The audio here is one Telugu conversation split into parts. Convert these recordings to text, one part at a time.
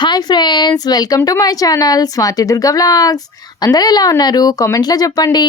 Hi friends welcome to my channel Swathi Durga vlogs అందరూ ఎలా ఉన్నారు? కామెంట్లో చెప్పండి.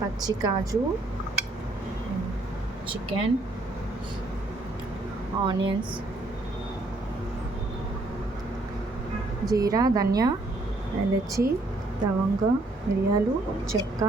పచ్చి కాజు చికెన్ ఆనియన్స్ జీరా ధనియా ఎలచి లవంగ మిరియాలు చెక్క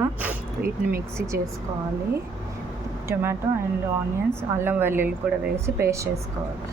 వీటిని మిక్సీ చేసుకోవాలి. టొమాటో అండ్ ఆనియన్స్ అల్లం వెల్లుల్లి కూడా వేసి పేస్ట్ చేసుకోవాలి.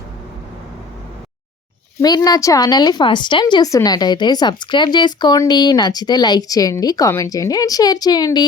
మీరు నా ఛానల్ని ఫస్ట్ టైం చూస్తున్నట్టయితే సబ్స్క్రైబ్ చేసుకోండి నచ్చితే లైక్ చేయండి కామెంట్ చేయండి అండ్ షేర్ చేయండి.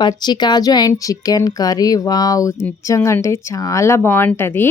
పచ్చి కాజు అండ్ చికెన్ కర్రీ వావ్ నిజంగా అంటే చాలా బాగుంటుంది.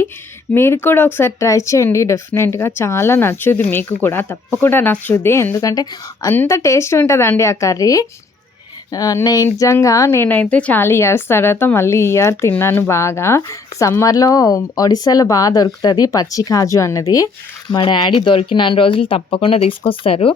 మీరు కూడా ఒకసారి ట్రై చేయండి డెఫినెట్గా చాలా నచ్చుద్ది మీకు కూడా తప్పకుండా నచ్చుద్ది. ఎందుకంటే అంత టేస్ట్ ఉంటుందండి ఆ కర్రీ. నిజంగా నేనైతే చాలా ఇయర్స్ తర్వాత మళ్ళీ ఇయర్ తిన్నాను బాగా. సమ్మర్లో ఒడిశాలో బాగా దొరుకుతుంది పచ్చి కాజు అన్నది. మా డాడీ దొరికిన రోజులు తప్పకుండా తీసుకొస్తారు.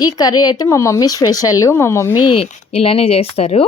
ఈ కర్రీ అయితే మా మమ్మీ స్పెషల్. మా మమ్మీ ఇలానే చేస్తారు.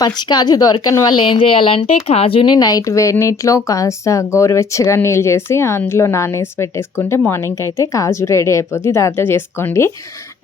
పచ్చి కాజు దొరకని వాళ్ళు ఏం చేయాలంటే కాజుని నైట్ వేడి నీటిలో కాస్త గోరువెచ్చగా నీళ్ళు చేసి అందులో నానేసి పెట్టేసుకుంటే మార్నింగ్ అయితే కాజు రెడీ అయిపోద్ది. దాంతో చేసుకోండి.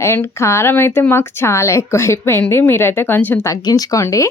అండ్ కారం అయితే మాకు చాలా ఎక్కువ అయిపోయింది. మీరైతే కొంచెం తగ్గించుకోండి.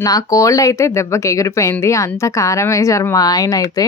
నా కోల్డ్ అయితే దెబ్బకి ఎగిరిపోయింది. అంత కారం వేశారు మా ఆయన అయితే.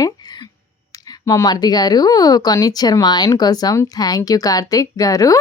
మా మరిది గారు కొనిచ్చారు మా ఆయన కోసం. థ్యాంక్ యూ కార్తీక్ గారు.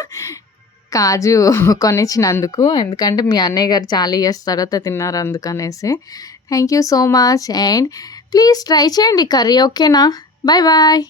కాజు కొనిచ్చినందుకు. ఎందుకంటే మీ అన్నయ్య గారు చాలా ఇయర్స్ తర్వాత తిన్నారు అందుకనేసి. Thank you so much and please try చేయండి కర్రీ ఓకేనా బాయ్ బాయ్